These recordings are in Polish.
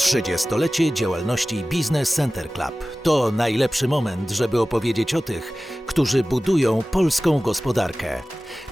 30-lecie działalności Business Center Club to najlepszy moment, żeby opowiedzieć o tych, którzy budują polską gospodarkę.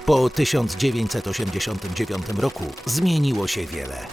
Po 1989 roku zmieniło się wiele.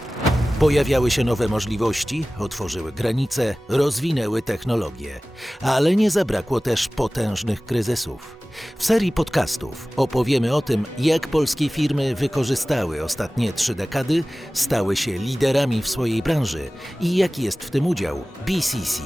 Pojawiały się nowe możliwości, otworzyły granice, rozwinęły technologie, ale nie zabrakło też potężnych kryzysów. W serii podcastów opowiemy o tym, jak polskie firmy wykorzystały ostatnie trzy dekady, stały się liderami w swojej branży i jaki jest w tym udział BCC.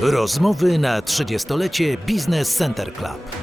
Rozmowy na 30-lecie Business Center Club.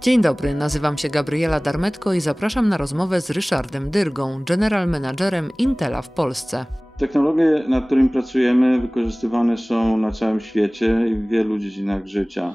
Dzień dobry, nazywam się Gabriela Darmetko i zapraszam na rozmowę z Ryszardem Dyrgą, general managerem Intela w Polsce. Technologie, nad którymi pracujemy, wykorzystywane są na całym świecie i w wielu dziedzinach życia.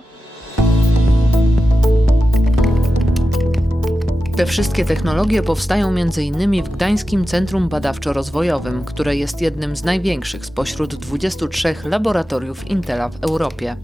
Te wszystkie technologie powstają m.in. w Gdańskim Centrum Badawczo-Rozwojowym, które jest jednym z największych spośród 23 laboratoriów Intela w Europie.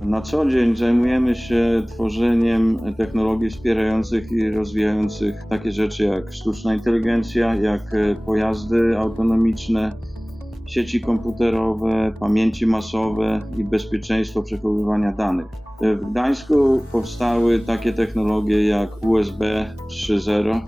Na co dzień zajmujemy się tworzeniem technologii wspierających i rozwijających takie rzeczy jak sztuczna inteligencja, jak e, pojazdy autonomiczne, sieci komputerowe, pamięci masowe i bezpieczeństwo przechowywania danych. E, w Gdańsku powstały takie technologie jak USB 3.0,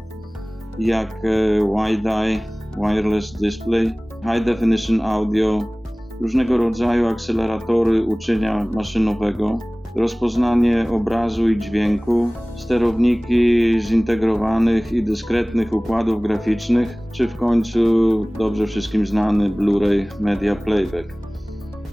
jak e, WiDi, Wireless Display, High Definition Audio, różnego rodzaju akceleratory uczenia maszynowego, rozpoznanie obrazu i dźwięku, sterowniki zintegrowanych i dyskretnych układów graficznych, czy w końcu dobrze wszystkim znany Blu-ray Media Playback.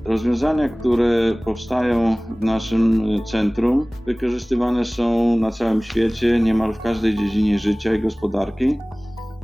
Rozwiązania, które powstają w naszym centrum, wykorzystywane są na całym świecie, niemal w każdej dziedzinie życia i gospodarki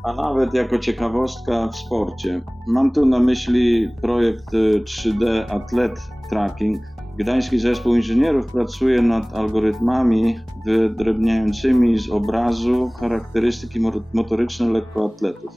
a nawet jako ciekawostka w sporcie. Mam tu na myśli projekt 3D y, Atlet Tracking. Gdański Zespół Inżynierów pracuje nad algorytmami wydrobniającymi z obrazu charakterystyki motoryczne lekkoatletów,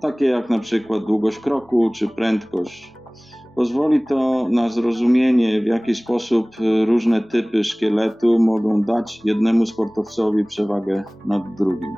takie jak na przykład długość kroku czy prędkość. Pozwoli to na zrozumienie, w jaki sposób y, różne typy szkieletu mogą dać jednemu sportowcowi przewagę nad drugim.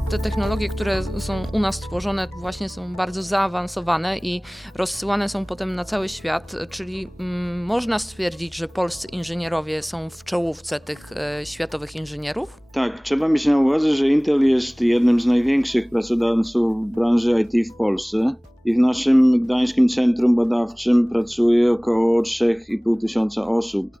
Te technologie, które są u nas tworzone, właśnie są bardzo zaawansowane i rozsyłane są potem na cały świat, czyli mm, można stwierdzić, że polscy inżynierowie są w czołówce tych e, światowych inżynierów? Tak, trzeba mieć na uwadze, że Intel jest jednym z największych pracodawców branży IT w Polsce i w naszym gdańskim centrum badawczym pracuje około 3,5 tysiąca osób.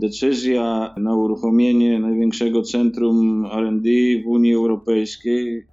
Decyzja na uruchomienie największego centrum RD w Unii Europejskiej y,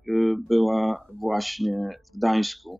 była właśnie w Gdańsku,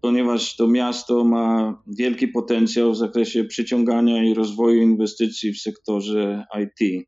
ponieważ to miasto ma wielki potencjał w zakresie przyciągania i rozwoju inwestycji w sektorze IT.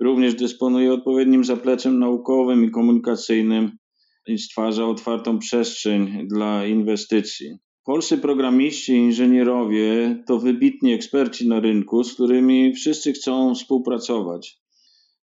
Również dysponuje odpowiednim zapleczem naukowym i komunikacyjnym i stwarza otwartą przestrzeń dla inwestycji. Polscy programiści inżynierowie to wybitni eksperci na rynku, z którymi wszyscy chcą współpracować.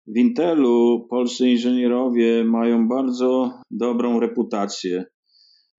W Intelu polscy inżynierowie mają bardzo dobrą reputację.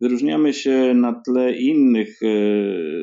Wyróżniamy się na tle innych e,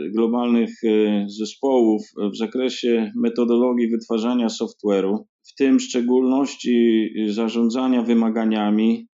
globalnych e, zespołów w zakresie metodologii wytwarzania software'u, w tym w szczególności zarządzania wymaganiami,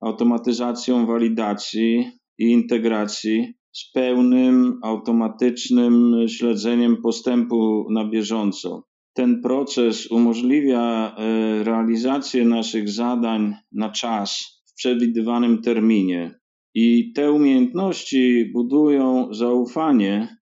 automatyzacją walidacji i integracji z pełnym, automatycznym śledzeniem postępu na bieżąco. Ten proces umożliwia e, realizację naszych zadań na czas, w przewidywanym terminie. I te umiejętności budują zaufanie,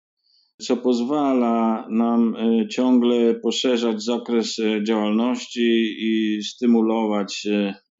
co pozwala nam e, ciągle poszerzać zakres e, działalności i stymulować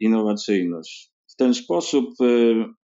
innowacyjność. W ten sposób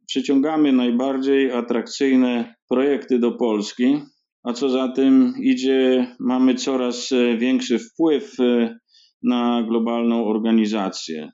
przyciągamy najbardziej atrakcyjne projekty do Polski, a co za tym idzie, mamy coraz e, większy wpływ e, na globalną organizację.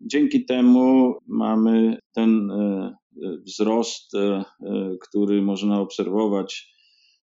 Dzięki temu mamy ten e, wzrost, który można obserwować.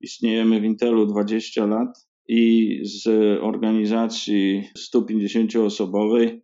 Istniejemy w Intelu 20 lat i z organizacji 150-osobowej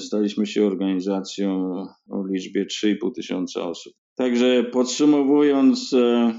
Staliśmy się organizacją o liczbie 3,5 tysiąca osób. Także podsumowując e,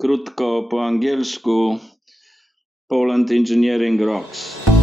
krótko po angielsku, Poland Engineering Rocks.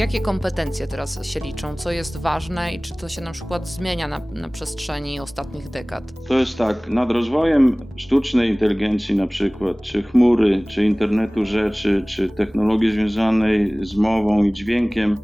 Jakie kompetencje teraz się liczą? Co jest ważne i czy to się na przykład zmienia na, na przestrzeni ostatnich dekad? To jest tak, nad rozwojem sztucznej inteligencji na przykład, czy chmury, czy internetu rzeczy, czy technologii związanej z mową i dźwiękiem,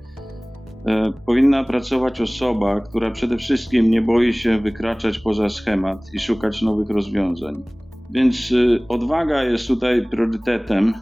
e, powinna pracować osoba, która przede wszystkim nie boi się wykraczać poza schemat i szukać nowych rozwiązań. Więc e, odwaga jest tutaj priorytetem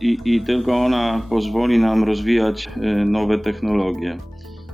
i, i tylko ona pozwoli nam rozwijać e, nowe technologie.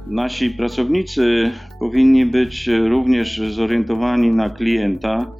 Nasi pracownicy powinni być również zorientowani na klienta,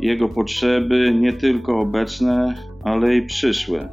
jego potrzeby, nie tylko obecne, ale i przyszłe.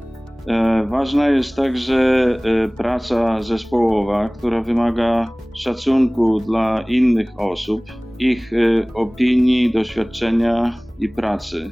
E, ważna jest także e, praca zespołowa, która wymaga szacunku dla innych osób, ich opinii, doświadczenia i pracy.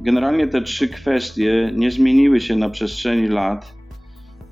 Generalnie te trzy kwestie nie zmieniły się na przestrzeni lat.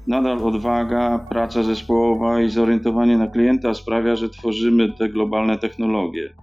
Nadal odwaga, praca zespołowa i zorientowanie na klienta sprawia, że tworzymy te globalne technologie.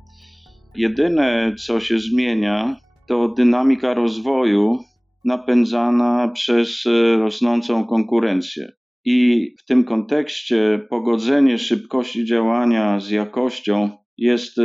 Jedyne, co się zmienia, to dynamika rozwoju napędzana przez e, rosnącą konkurencję. I w tym kontekście pogodzenie szybkości działania z jakością jest e,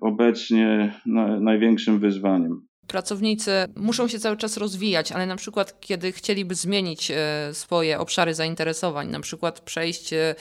obecnie największym wyzwaniem pracownicy muszą się cały czas rozwijać, ale na przykład kiedy chcieliby zmienić e, swoje obszary zainteresowań, na przykład przejść e,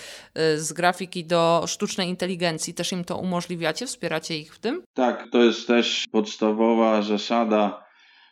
z grafiki do sztucznej inteligencji, też im to umożliwiacie, wspieracie ich w tym? Tak, to jest też podstawowa zasada.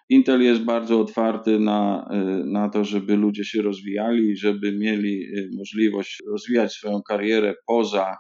Intel jest bardzo otwarty na, e, na to, żeby ludzie się rozwijali, żeby mieli możliwość rozwijać swoją karierę poza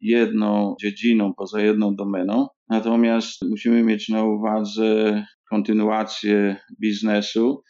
jedną dziedziną, poza jedną domeną. Natomiast musimy mieć na uwadze kontynuację biznesu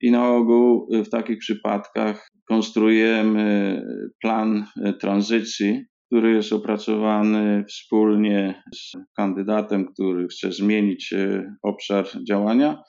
i na ogół w takich przypadkach konstruujemy plan tranzycji, który jest opracowany wspólnie z kandydatem, który chce zmienić obszar działania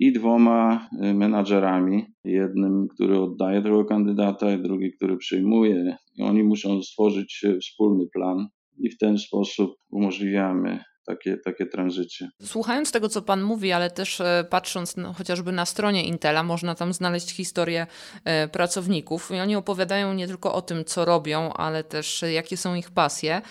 i dwoma menadżerami. Jednym, który oddaje tego kandydata, i drugi, który przyjmuje. I oni muszą stworzyć wspólny plan i w ten sposób umożliwiamy takie, takie tranzycje. Słuchając tego, co Pan mówi, ale też e, patrząc no, chociażby na stronie Intela, można tam znaleźć historię e, pracowników i oni opowiadają nie tylko o tym, co robią, ale też e, jakie są ich pasje.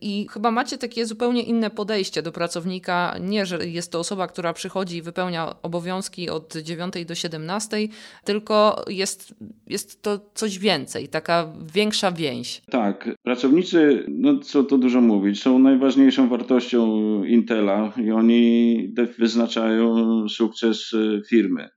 I chyba macie takie zupełnie inne podejście do pracownika. Nie, że jest to osoba, która przychodzi i wypełnia obowiązki od 9 do 17, tylko jest, jest to coś więcej, taka większa więź. Tak, pracownicy, no co tu dużo mówić, są najważniejszą wartością Intela i oni wyznaczają sukces y, firmy.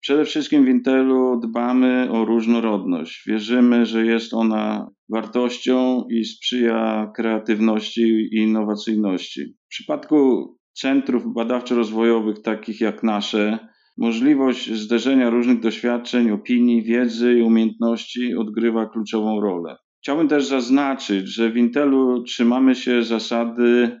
Przede wszystkim w Intelu dbamy o różnorodność. Wierzymy, że jest ona wartością i sprzyja kreatywności i innowacyjności. W przypadku centrów badawczo-rozwojowych, takich jak nasze, możliwość zderzenia różnych doświadczeń, opinii, wiedzy i umiejętności odgrywa kluczową rolę. Chciałbym też zaznaczyć, że w Intelu trzymamy się zasady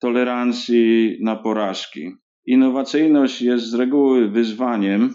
tolerancji na porażki. Innowacyjność jest z reguły wyzwaniem,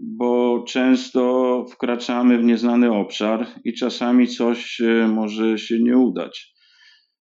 bo często wkraczamy w nieznany obszar i czasami coś może się nie udać.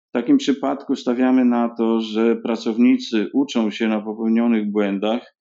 W takim przypadku stawiamy na to, że pracownicy uczą się na popełnionych błędach,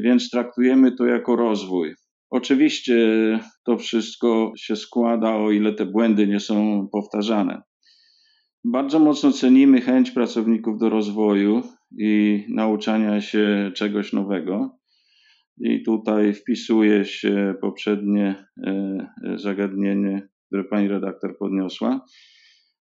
więc traktujemy to jako rozwój. Oczywiście to wszystko się składa, o ile te błędy nie są powtarzane. Bardzo mocno cenimy chęć pracowników do rozwoju i nauczania się czegoś nowego. I tutaj wpisuje się poprzednie e, zagadnienie, które pani redaktor podniosła,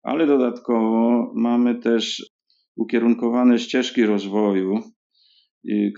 ale dodatkowo mamy też ukierunkowane ścieżki rozwoju,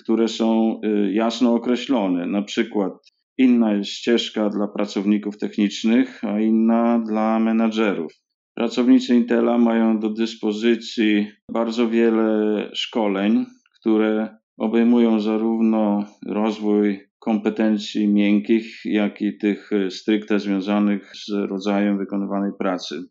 które są e, jasno określone. Na przykład inna jest ścieżka dla pracowników technicznych, a inna dla menadżerów. Pracownicy Intela mają do dyspozycji bardzo wiele szkoleń, które obejmują zarówno rozwój kompetencji miękkich, jak i tych stricte związanych z rodzajem wykonywanej pracy.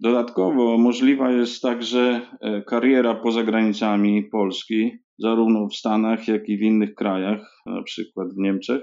Dodatkowo możliwa jest także e, kariera poza granicami Polski, zarówno w Stanach, jak i w innych krajach, na przykład w Niemczech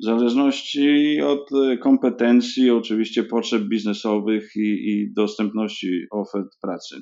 w zależności od e, kompetencji, oczywiście potrzeb biznesowych i, i dostępności ofert pracy.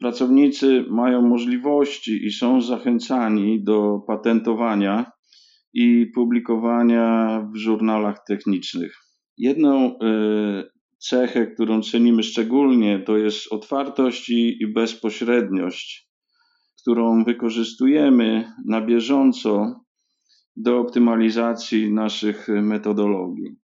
pracownicy mają możliwości i są zachęcani do patentowania i publikowania w żurnalach technicznych. Jedną e, cechę, którą cenimy szczególnie, to jest otwartość i, bezpośredniość, którą wykorzystujemy na bieżąco do optymalizacji naszych metodologii.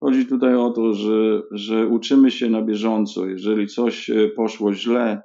Chodzi tutaj o to, że, że uczymy się na bieżąco. Jeżeli coś e, poszło źle,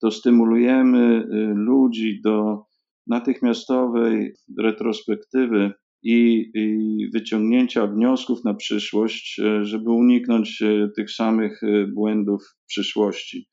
to stymulujemy e, ludzi do natychmiastowej retrospektywy i, i, wyciągnięcia wniosków na przyszłość, e, żeby uniknąć tych samych błędów w przyszłości.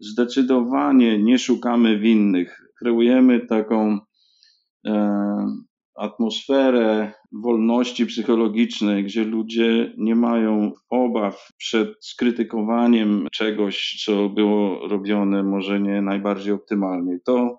Zdecydowanie nie szukamy winnych. Kreujemy taką atmosferę wolności psychologicznej, gdzie ludzie nie mają obaw przed skrytykowaniem czegoś, co było robione może nie najbardziej optymalnie. To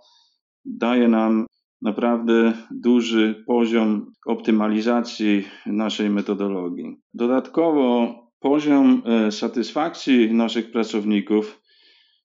daje nam naprawdę duży poziom optymalizacji naszej metodologii. Dodatkowo poziom e, satysfakcji naszych pracowników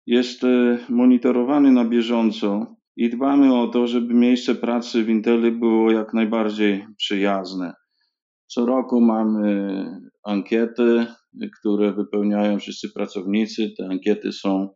jest e, monitorowany na bieżąco i dbamy o to, żeby miejsce pracy w Inteli było jak najbardziej przyjazne. Co roku mamy ankiety, które wypełniają wszyscy pracownicy. Te ankiety są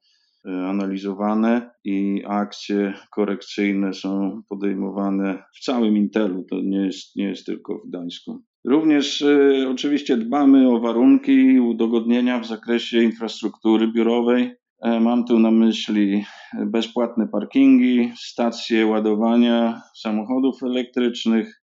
e, analizowane i akcje korekcyjne są podejmowane w całym Intelu. To nie jest, nie jest tylko w Gdańsku. Również y, oczywiście dbamy o warunki i udogodnienia w zakresie infrastruktury biurowej. E, mam tu na myśli bezpłatne parkingi, stacje ładowania samochodów elektrycznych.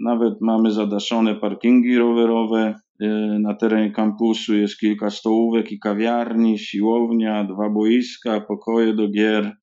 Nawet mamy zadaszone parkingi rowerowe. E, na terenie kampusu jest kilka stołówek i kawiarni, siłownia, dwa boiska, pokoje do gier.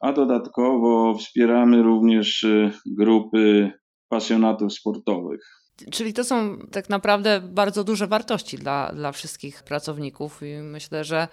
A dodatkowo wspieramy również e, grupy pasjonatów sportowych. Czyli to są tak naprawdę bardzo duże wartości dla, dla wszystkich pracowników i myślę, że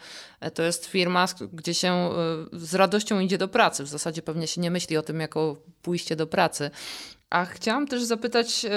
to jest firma, gdzie się e, z radością idzie do pracy. W zasadzie pewnie się nie myśli o tym jako pójście do pracy. A chciałam też zapytać e,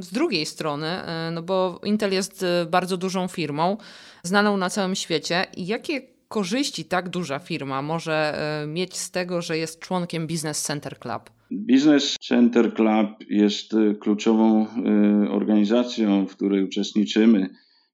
z drugiej strony, e, no bo Intel jest bardzo dużą firmą, znaną na całym świecie. Jakie korzyści tak duża firma może mieć z tego, że jest członkiem Business Center Club? Business Center Club jest e, kluczową e, organizacją, w której uczestniczymy.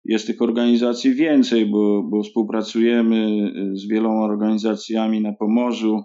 Jest tych organizacji więcej, bo, bo współpracujemy e, z wieloma organizacjami na Pomorzu.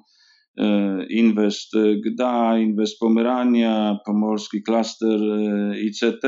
Invest GDA, Invest Pomerania, Pomorski Cluster ICT,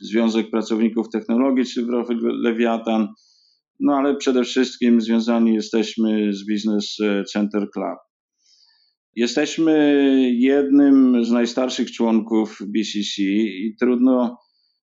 Związek Pracowników Technologii Cyfrowych Lewiatan. No ale przede wszystkim związani jesteśmy z Business Center Club. Jesteśmy jednym z najstarszych członków BCC i trudno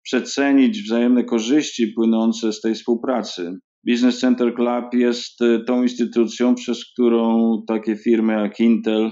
przecenić wzajemne korzyści płynące z tej współpracy. Business Center Club jest e, tą instytucją, przez którą takie firmy jak Intel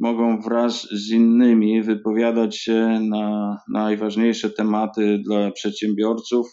mogą wraz z innymi wypowiadać się na najważniejsze tematy dla przedsiębiorców,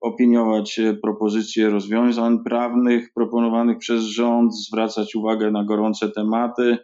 opiniować propozycje rozwiązań prawnych proponowanych przez rząd, zwracać uwagę na gorące tematy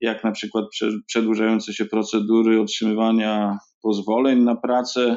jak na przykład przedłużające się procedury otrzymywania pozwoleń na pracę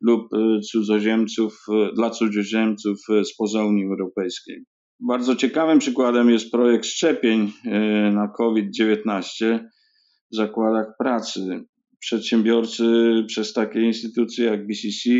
lub y, cudzoziemców, y, dla cudzoziemców spoza Unii Europejskiej. Bardzo ciekawym przykładem jest projekt szczepień na COVID-19 w zakładach pracy. Przedsiębiorcy przez takie instytucje jak BCC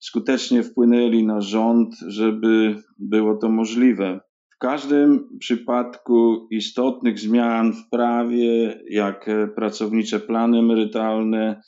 skutecznie wpłynęli na rząd, żeby było to możliwe. W każdym przypadku istotnych zmian w prawie, jak pracownicze plany emerytalne,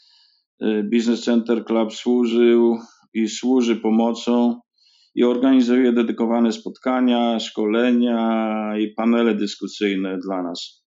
y, Business Center Club służył i służy pomocą i organizuje dedykowane spotkania, szkolenia i panele dyskusyjne dla nas.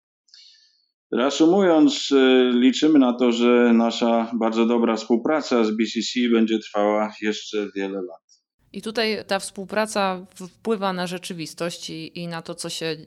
Reasumując, y, liczymy na to, że nasza bardzo dobra współpraca z BCC będzie trwała jeszcze wiele lat. I tutaj ta współpraca wpływa na rzeczywistość i, i, na to, co się y,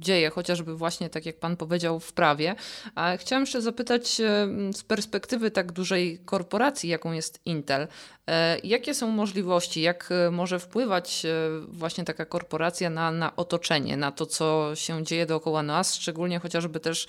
dzieje, chociażby właśnie tak jak Pan powiedział w prawie. A chciałam jeszcze zapytać y, z perspektywy tak dużej korporacji, jaką jest Intel, y, jakie są możliwości, jak może wpływać właśnie taka korporacja na, na otoczenie, na to, co się dzieje dookoła nas, szczególnie chociażby też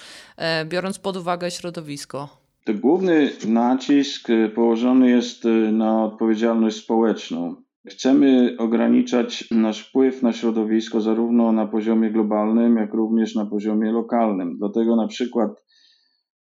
biorąc pod uwagę środowisko? Główny nacisk położony jest na odpowiedzialność społeczną Chcemy ograniczać nasz wpływ na środowisko zarówno na poziomie globalnym, jak również na poziomie lokalnym. Dlatego na przykład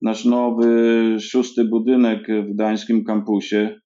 nasz nowy szósty budynek w gdańskim kampusie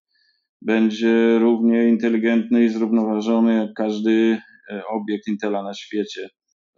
będzie równie inteligentny i zrównoważony jak każdy e, obiekt Intela na świecie.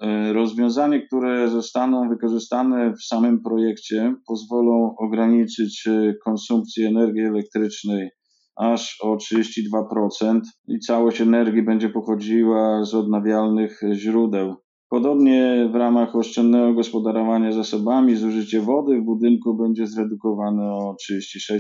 E, rozwiązania, które zostaną wykorzystane w samym projekcie, pozwolą ograniczyć e, konsumpcję energii elektrycznej aż o 32% i całość energii będzie pochodziła z odnawialnych źródeł. Podobnie w ramach oszczędnego gospodarowania zasobami zużycie wody w budynku będzie zredukowane o 36%.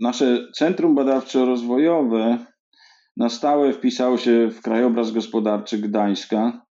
Nasze Centrum Badawczo-Rozwojowe na stałe wpisało się w krajobraz gospodarczy Gdańska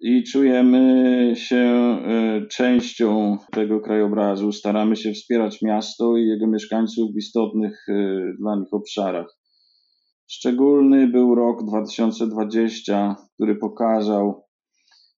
i czujemy się e, częścią tego krajobrazu. Staramy się wspierać miasto i jego mieszkańców w istotnych e, dla nich obszarach. Szczególny był rok 2020, który pokazał,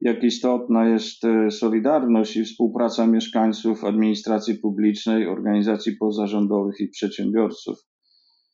jak istotna jest e, solidarność i współpraca mieszkańców administracji publicznej, organizacji pozarządowych i przedsiębiorców.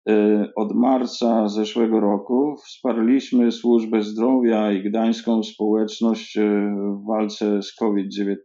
E, od marca zeszłego roku wsparliśmy służbę zdrowia i gdańską społeczność e, w walce z COVID-19.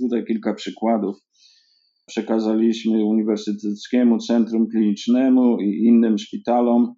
Tutaj kilka przykładów. Przekazaliśmy Uniwersyteckiemu Centrum Klinicznemu i innym szpitalom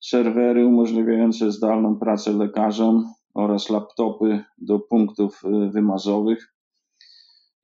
serwery umożliwiające zdalną pracę lekarzom oraz laptopy do punktów e, wymazowych.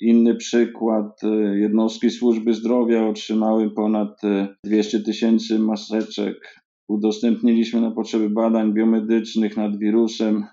Inny przykład, e, jednostki służby zdrowia otrzymały ponad 200 e, tysięcy maseczek. Udostępniliśmy na potrzeby badań biomedycznych nad wirusem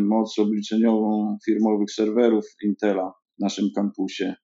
moc obliczeniową firmowych serwerów Intela w naszym kampusie.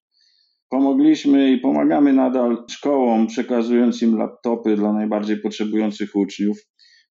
Pomogliśmy i pomagamy nadal szkołom, przekazując im laptopy dla najbardziej potrzebujących uczniów.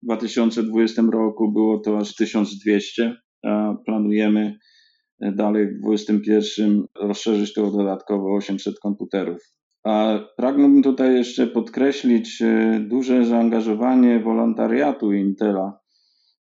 W 2020 roku było to aż 1200, a planujemy dalej w 2021 rozszerzyć to o dodatkowo 800 komputerów. A pragnąłbym tutaj jeszcze podkreślić e, duże zaangażowanie wolontariatu Intela.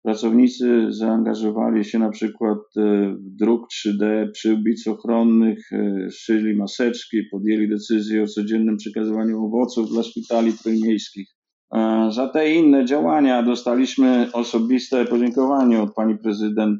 Pracownicy zaangażowali się na przykład e, w druk 3D przyłbic ochronnych, e, szyli maseczki, podjęli decyzję o codziennym przekazywaniu owoców dla szpitali trójmiejskich. Za te inne działania dostaliśmy osobiste podziękowanie od pani prezydent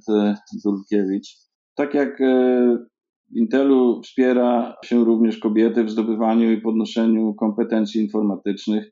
Dulkiewicz. Tak jak e, w Intelu wspiera się również kobiety w zdobywaniu i podnoszeniu kompetencji informatycznych,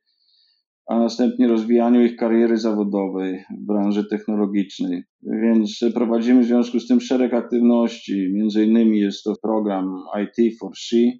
a następnie rozwijaniu ich kariery zawodowej w branży technologicznej. Więc prowadzimy w związku z tym szereg aktywności. Między innymi jest to program IT for She,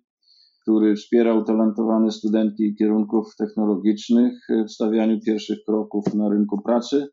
który wspiera utalentowane studentki kierunków technologicznych w stawianiu pierwszych kroków na rynku pracy.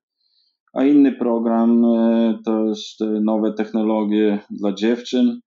A inny program e, to jest nowe technologie dla dziewczyn.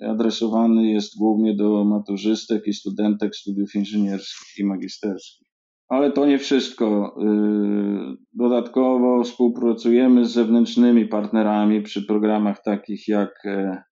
Adresowany jest głównie do maturzystek i studentek studiów inżynierskich i magisterskich. Ale to nie wszystko. E, dodatkowo współpracujemy z zewnętrznymi partnerami przy programach takich jak e,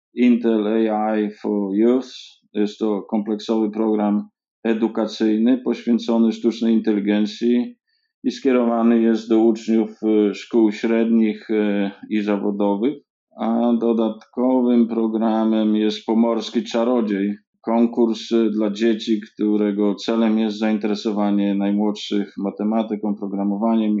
Intel AI for Youth, jest to kompleksowy program edukacyjny poświęcony sztucznej inteligencji i skierowany jest do uczniów e, szkół średnich e, i zawodowych. A dodatkowym programem jest Pomorski Czarodziej, konkurs dla dzieci, którego celem jest zainteresowanie najmłodszych matematyką, programowaniem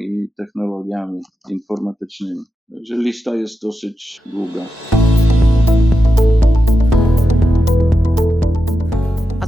i technologiami informatycznymi. Także lista jest dosyć długa.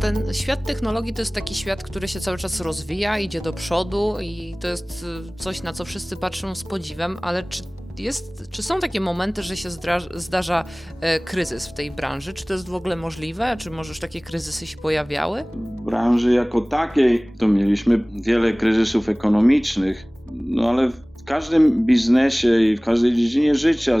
Ten świat technologii to jest taki świat, który się cały czas rozwija, idzie do przodu i to jest y, coś, na co wszyscy patrzą z podziwem, ale czy jest, czy są takie momenty, że się zdarza e, kryzys w tej branży? Czy to jest w ogóle możliwe? Czy może już takie kryzysy się pojawiały? W branży jako takiej to mieliśmy wiele kryzysów ekonomicznych, no ale w każdym biznesie i w każdej dziedzinie życia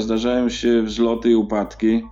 zdarzają się wzloty i upadki,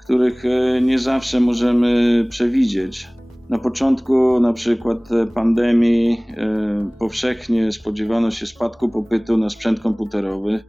których e, nie zawsze możemy przewidzieć. Na początku na przykład e, pandemii e, powszechnie spodziewano się spadku popytu na sprzęt komputerowy,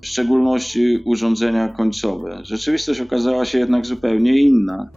w szczególności urządzenia końcowe. Rzeczywistość okazała się jednak zupełnie inna.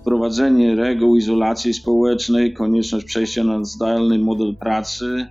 Wprowadzenie reguł izolacji społecznej, konieczność przejścia na zdalny model pracy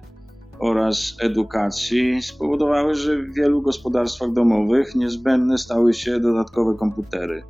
oraz edukacji spowodowały, że w wielu gospodarstwach domowych niezbędne stały się dodatkowe komputery.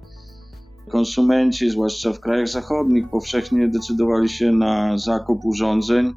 Konsumenci, zwłaszcza w krajach zachodnich, powszechnie decydowali się na zakup urządzeń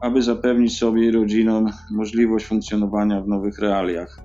aby zapewnić sobie i rodzinom możliwość funkcjonowania w nowych realiach.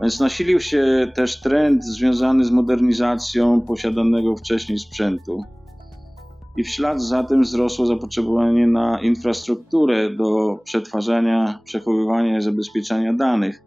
Więc nasilił się też trend związany z modernizacją posiadanego wcześniej sprzętu. I w ślad za tym wzrosło zapotrzebowanie na infrastrukturę do przetwarzania, przechowywania i zabezpieczania danych.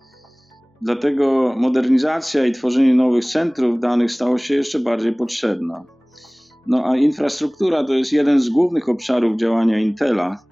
Dlatego modernizacja i tworzenie nowych centrów danych stało się jeszcze bardziej potrzebna. No a infrastruktura to jest jeden z głównych obszarów działania Intela.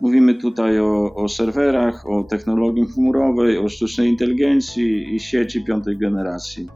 Mówimy tutaj o, o serwerach, o technologii chmurowej, o sztucznej inteligencji i sieci piątej generacji.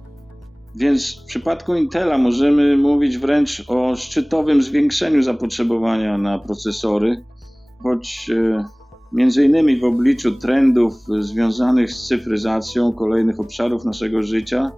Więc w przypadku Intela możemy mówić wręcz o szczytowym zwiększeniu zapotrzebowania na procesory, choć e, między innymi w obliczu trendów związanych z cyfryzacją kolejnych obszarów naszego życia,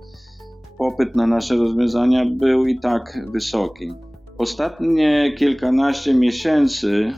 popyt na nasze rozwiązania był i tak wysoki. Ostatnie kilkanaście miesięcy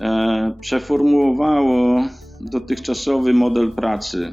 e, przeformułowało dotychczasowy model pracy.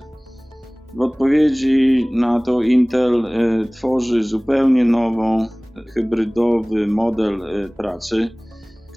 W odpowiedzi na to Intel e, tworzy zupełnie nową, hybrydowy model e, pracy,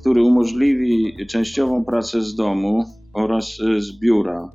który umożliwi częściową pracę z domu oraz e, z biura.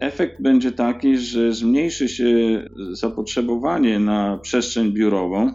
Efekt będzie taki, że zmniejszy się zapotrzebowanie na przestrzeń biurową,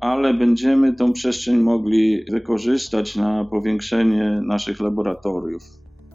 ale będziemy tą przestrzeń mogli wykorzystać na powiększenie naszych laboratoriów.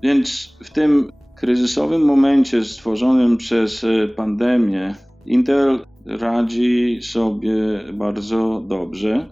Więc w tym kryzysowym momencie stworzonym przez e, pandemię Intel radzi sobie bardzo dobrze.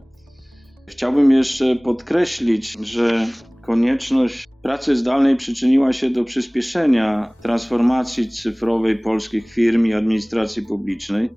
Chciałbym jeszcze podkreślić, że konieczność pracy zdalnej przyczyniła się do przyspieszenia transformacji cyfrowej polskich firm i administracji publicznej.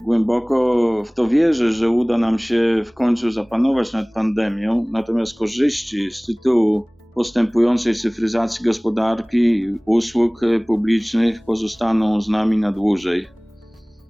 Głęboko w to wierzę, że uda nam się w końcu zapanować nad pandemią, natomiast korzyści z tytułu postępującej cyfryzacji gospodarki i usług publicznych pozostaną z nami na dłużej.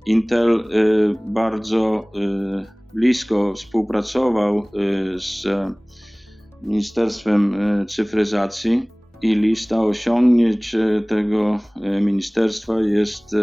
Intel y, bardzo y, blisko współpracował y, z Ministerstwem Cyfryzacji i lista osiągnięć tego ministerstwa jest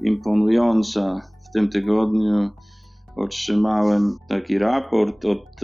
imponująca. W tym tygodniu otrzymałem taki raport od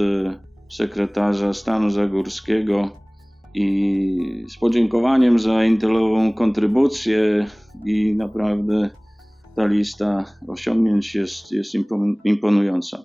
sekretarza stanu Zagórskiego i z podziękowaniem za Intelową kontrybucję i naprawdę ta lista osiągnięć jest, jest imponująca.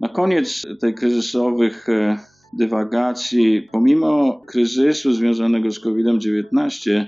Na koniec tej kryzysowych e, dywagacji, pomimo kryzysu związanego z COVID-19,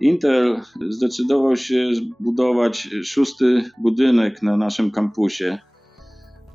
Intel zdecydował się zbudować szósty budynek na naszym kampusie.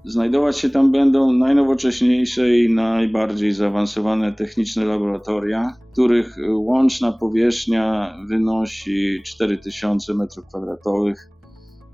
Znajdować się tam będą najnowocześniejsze i najbardziej zaawansowane techniczne laboratoria, których łączna powierzchnia wynosi 4000 m2.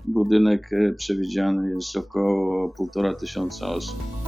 Budynek przewidziany jest około 1500 osób.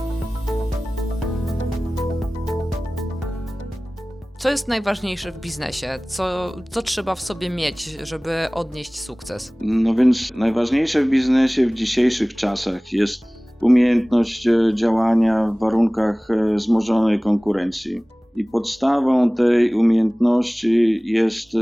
Co jest najważniejsze w biznesie? Co, co trzeba w sobie mieć, żeby odnieść sukces? No więc najważniejsze w biznesie w dzisiejszych czasach jest umiejętność e, działania w warunkach e, wzmożonej konkurencji. I podstawą tej umiejętności jest e,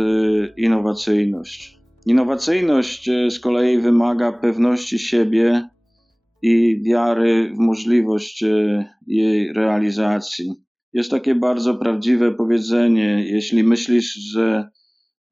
innowacyjność. Innowacyjność z kolei wymaga pewności siebie i wiary w możliwość jej realizacji. Jest takie bardzo prawdziwe powiedzenie: jeśli myślisz, że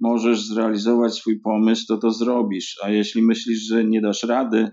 możesz zrealizować swój pomysł, to to zrobisz, a jeśli myślisz, że nie dasz rady,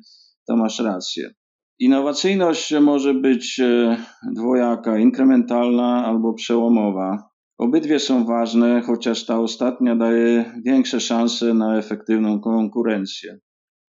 to masz rację. Innowacyjność może być e, dwojaka, inkrementalna albo przełomowa. Obydwie są ważne, chociaż ta ostatnia daje większe szanse na efektywną konkurencję.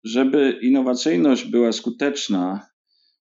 Żeby innowacyjność była skuteczna,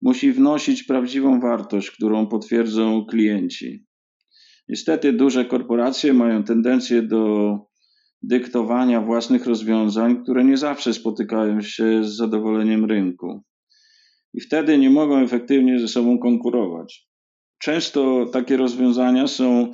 musi wnosić prawdziwą wartość, którą potwierdzą klienci. Niestety, duże korporacje mają tendencję do dyktowania własnych rozwiązań, które nie zawsze spotykają się z zadowoleniem rynku i wtedy nie mogą efektywnie ze sobą konkurować. Często takie rozwiązania są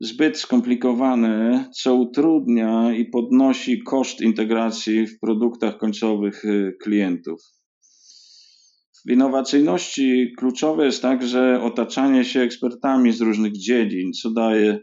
zbyt skomplikowane, co utrudnia i podnosi koszt integracji w produktach końcowych y, klientów. W innowacyjności kluczowe jest także otaczanie się ekspertami z różnych dziedzin, co daje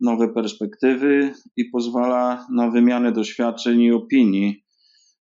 nowe perspektywy i pozwala na wymianę doświadczeń i opinii,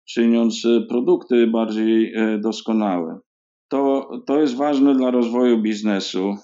czyniąc produkty bardziej e, doskonałe. To, to jest ważne dla rozwoju biznesu.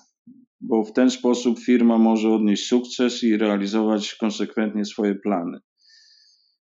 bo w ten sposób firma może odnieść sukces i realizować konsekwentnie swoje plany.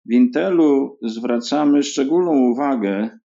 W Intelu zwracamy szczególną uwagę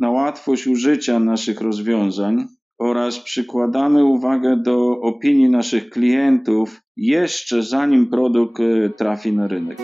na łatwość użycia naszych rozwiązań oraz przykładamy uwagę do opinii naszych klientów jeszcze zanim produkt e, trafi na rynek.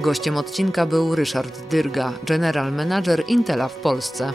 Gościem odcinka był Ryszard Dyrga, general manager Intela w Polsce.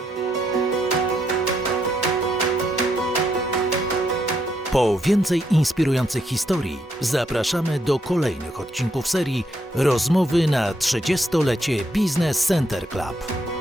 Po więcej inspirujących historii zapraszamy do kolejnych odcinków serii Rozmowy na 30-lecie Business Center Club.